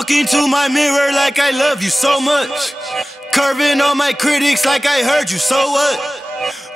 Talking to my mirror like I love you so much. Curving on my critics like I heard you, so what?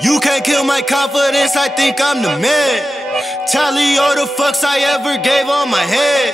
You can't kill my confidence, I think I'm the man. Tally all the fucks I ever gave on my head.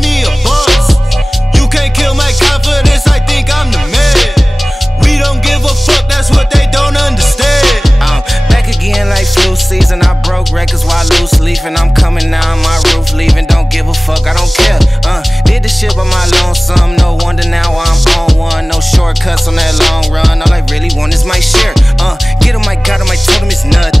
Now I'm on one. No shortcuts on that long run. All I really want is my share. Uh, get on my god, on my totem it's nothing.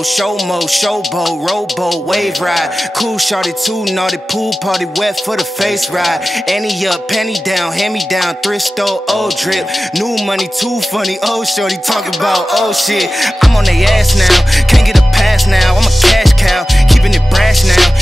Mode, show mode, showboat, rowboat, wave ride. Cool shorty, too naughty, pool party, wet for the face ride. Annie up, penny down, hand me down, thrift store, old drip. New money, too funny, old shorty, talk about oh shit. I'm on they ass now, can't get a pass now. I'm a cash cow, keeping it brash now.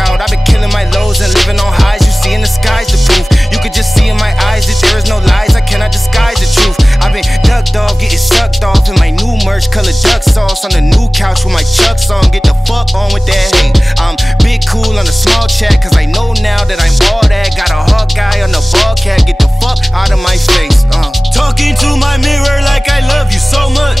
get sucked off in my new merch, color duck sauce on the new couch with my chucks on. Get the fuck on with that hate. I'm big cool on the small chat, cause I know now that I'm all that. Got a hot guy on the ball cat, get the fuck out of my face. Uh. Talking to my mirror like I love you so much.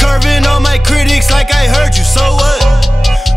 Curving on my critics like I heard you, so what?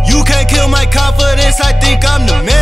You can't kill my confidence, I think I'm the man.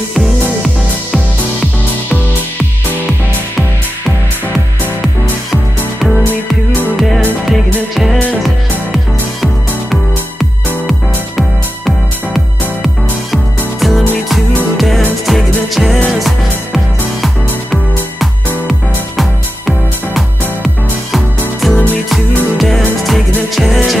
前